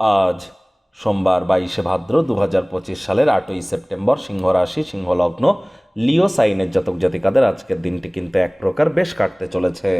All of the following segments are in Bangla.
আজ সোমবার বাইশে ভাদ্র দু হাজার পঁচিশ সালের আটই সেপ্টেম্বর সিংহ রাশি সিংহ লগ্ন লিও সাইনের জাতক জাতিকাদের আজকের দিনটি কিন্তু এক প্রকার বেশ কাটতে চলেছে।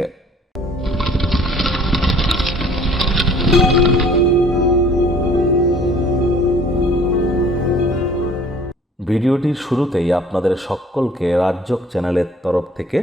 ভিডিওটির শুরুতেই আপনাদের সকলকে রাজ্যক চ্যানেলের তরফ থেকে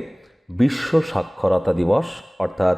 বিশ্ব সাক্ষরতা দিবস, অর্থাৎ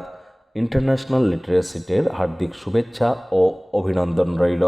ইন্টারন্যাশনাল লিটারেসি ডের হার্দিক শুভেচ্ছা ও অভিনন্দন রইল।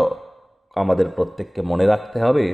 আমাদের প্রত্যেককে মনে রাখতে হবে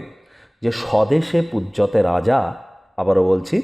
যে স্বদেশে পূজ্যতে রাজা, আবারও বলছি,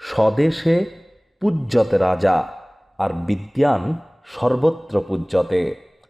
স্বদেশে পূজ্যতে রাজা আর বিদ্যান সর্বত্র পূজ্যতে।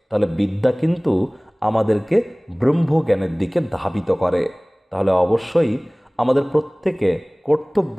তাহলে বিদ্যা কিন্তু আমাদেরকে ব্রহ্মজ্ঞানের দিকে ধাবিত করে। তাহলে অবশ্যই আমাদের প্রত্যেকে কর্তব্য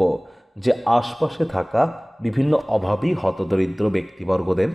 যে আশপাশে থাকা বিভিন্ন অভাবী, হতদরিদ্র ব্যক্তিবর্গদের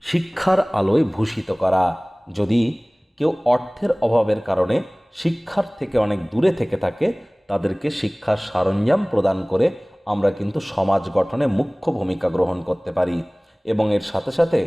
শিক্ষার আলোয় ভূষিত করা। যদি কেউ অর্থের অভাবের কারণে শিক্ষার থেকে অনেক দূরে থেকে থাকে, তাদেরকে শিক্ষার সরঞ্জাম প্রদান করে আমরা কিন্তু সমাজ গঠনে মুখ্য ভূমিকা গ্রহণ করতে পারি। এবং এর সাথে সাথে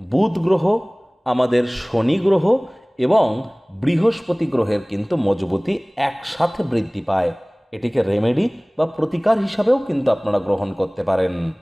বুধ গ্রহ, আমাদের শনি গ্রহ এবং বৃহস্পতি গ্রহের কিন্তু মজবুতি একসাথে বৃদ্ধি পায়। এটিকে রেমেডি বা প্রতিকার হিসাবেও কিন্তু আপনারা গ্রহণ করতে পারেন।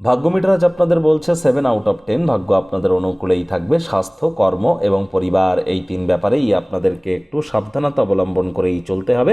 ভাগ্য মিটার আজ আপনাদের বলছে সেভেন আউট অফ টেন ভাগ্য আপনাদের অনুকূলেই থাকবে। স্বাস্থ্য, কর্ম এবং পরিবার এই তিন ব্যাপারেই আপনাদেরকে একটু সাবধানতা অবলম্বন করেই চলতে হবে।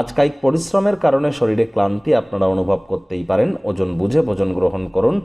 আজ কায়িক পরিশ্রমের কারণে শরীরে ক্লান্তি আপনারা অনুভব করতেই পারেন। ওজন বুঝে ভোজন গ্রহণ করুন।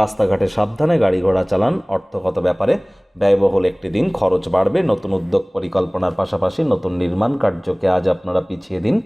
রাস্তাঘাটে সাবধানে গাড়ি ঘোড়া চালান। অর্থগত ব্যাপারে ব্যয়বহুল একটি দিন। খরচ বাড়বে। নতুন উদ্যোগ পরিকল্পনার পাশাপাশি নতুন নির্মাণ কার্যকে আজ আপনারা পিছিয়ে দিন।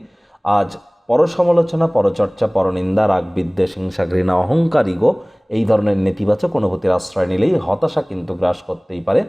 আজ পরসমালোচনা, পরচর্চা, পরনিন্দা রাগ বিদ্বেষ হিংসা ঘৃণা অহংকার, ইগো এই ধরনের নেতিবাচক অনুভূতির আশ্রয় নিলেই হতাশা কিন্তু গ্রাস করতেই পারে।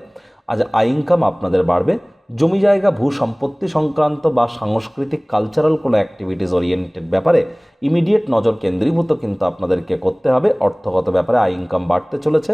আজ আয় ইনকাম আপনাদের বাড়বে। জমি জায়গা, ভূ সম্পত্তি সংক্রান্ত বা সাংস্কৃতিক কালচারাল কোনো অ্যাক্টিভিটিস ওরিয়েন্টেড ব্যাপারে ইমিডিয়েট নজর কেন্দ্রীভূত কিন্তু আপনাদেরকে করতে হবে। অর্থগত ব্যাপারে আয় ইনকাম বাড়তে চলেছে।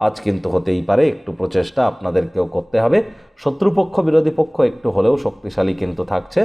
আজ কিন্তু হতেই পারে, একটু প্রচেষ্টা আপনাদেরকেও করতে হবে। শত্রুপক্ষ, বিরোধী পক্ষ একটু হলেও শক্তিশালী কিন্তু থাকছে।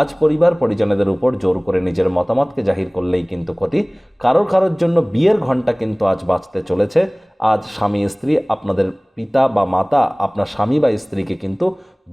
আজ পরিবার পরিজনেদের উপর জোর করে নিজের মতামতকে জাহির করলেই কিন্তু ক্ষতি। কারোর কারোর জন্য বিয়ের ঘণ্টা কিন্তু আজ বাঁচতে চলেছে। আজ স্বামী, স্ত্রী আপনাদের পিতা বা মাতা আপনার স্বামী বা স্ত্রীকে কিন্তু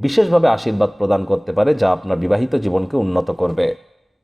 বিশেষভাবে আশীর্বাদ প্রদান করতে পারে, যা আপনার বিবাহিত জীবনকে উন্নত করবে।